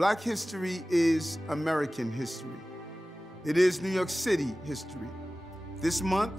Black history is American history. It is New York City history. This month,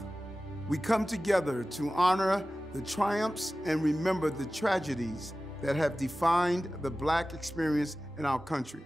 we come together to honor the triumphs and remember the tragedies that have defined the black experience in our country.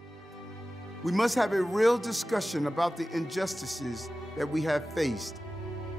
We must have a real discussion about the injustices that we have faced.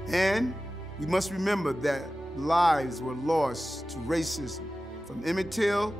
And we must remember that lives were lost to racism, from Emmett Till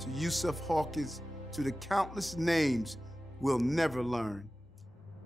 to Yusuf Hawkins to the countless names we'll never learn.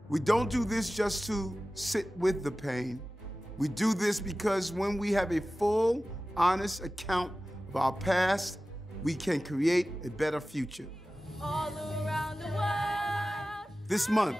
We don't do this just to sit with the pain. We do this because when we have a full, honest account of our past, we can create a better future. This month,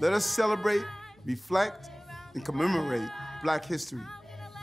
let us celebrate, reflect, and commemorate Black history.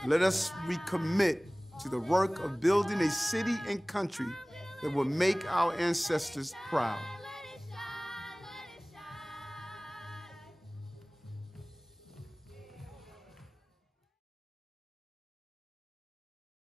Let us recommit to the work of building a city and country that will make our ancestors proud.